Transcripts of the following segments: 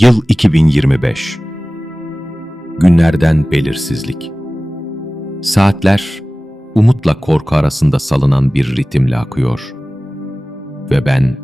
Yıl 2025 Günlerden belirsizlik Saatler umutla korku arasında salınan bir ritimle akıyor. Ve ben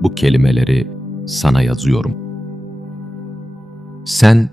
bu kelimeleri sana yazıyorum. Sen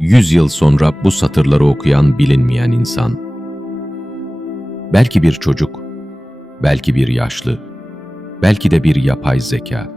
yüz yıl sonra bu satırları okuyan bilinmeyen insan. Belki bir çocuk, belki bir yaşlı, belki de bir yapay zeka.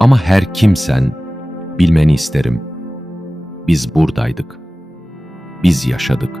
Ama her kimsen bilmeni isterim. Biz buradaydık. Biz yaşadık.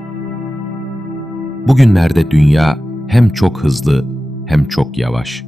Bugünlerde dünya hem çok hızlı hem çok yavaş.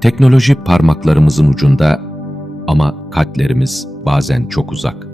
Teknoloji parmaklarımızın ucunda ama kalplerimiz bazen çok uzak.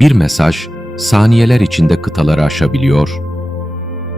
Bir mesaj saniyeler içinde kıtaları aşabiliyor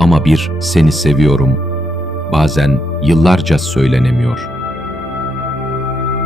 ama bir seni seviyorum bazen yıllarca söylenemiyor.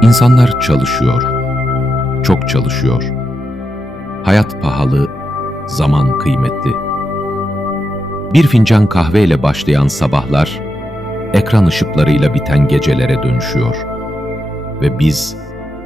İnsanlar çalışıyor, çok çalışıyor. Hayat pahalı, zaman kıymetli. Bir fincan kahveyle başlayan sabahlar, ekran ışıklarıyla biten gecelere dönüşüyor. Ve biz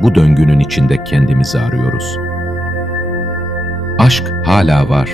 bu döngünün içinde kendimizi arıyoruz. Aşk hala var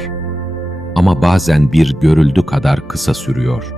ama bazen bir görüldü kadar kısa sürüyor.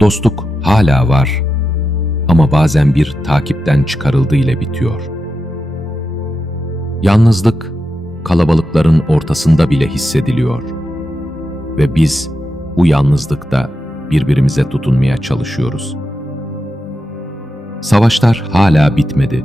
Dostluk hala var ama bazen bir takipten çıkarıldığı ile bitiyor. Yalnızlık kalabalıkların ortasında bile hissediliyor ve biz bu yalnızlıkta birbirimize tutunmaya çalışıyoruz. Savaşlar hala bitmedi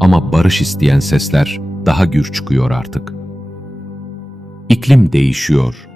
ama barış isteyen sesler daha gür çıkıyor artık. İklim değişiyor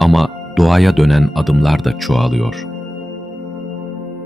ama doğaya dönen adımlar da çoğalıyor.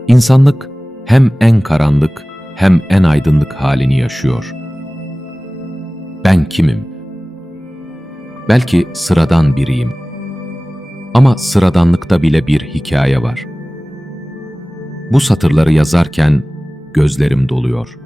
İnsanlık hem en karanlık hem en aydınlık halini yaşıyor. Ben kimim? Belki sıradan biriyim. Ama sıradanlıkta bile bir hikaye var. Bu satırları yazarken gözlerim doluyor.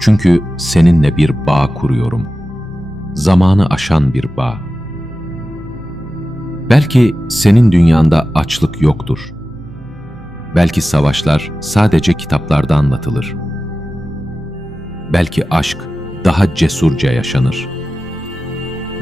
Çünkü seninle bir bağ kuruyorum. Zamanı aşan bir bağ. Belki senin dünyanda açlık yoktur. Belki savaşlar sadece kitaplarda anlatılır. Belki aşk daha cesurca yaşanır.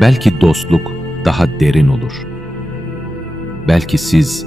Belki dostluk daha derin olur. Belki siz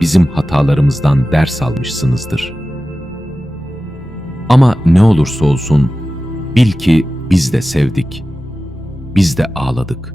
bizim hatalarımızdan ders almışsınızdır. Ama ne olursa olsun bil ki biz de sevdik. Biz de ağladık.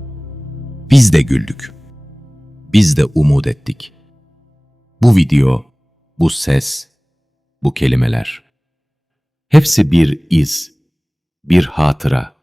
Biz de güldük. Biz de umut ettik. Bu video, bu ses, bu kelimeler. Hepsi bir iz, bir hatıra,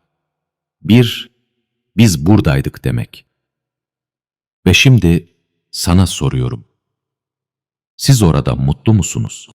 bir biz buradaydık demek. Ve şimdi sana soruyorum. Siz orada mutlu musunuz?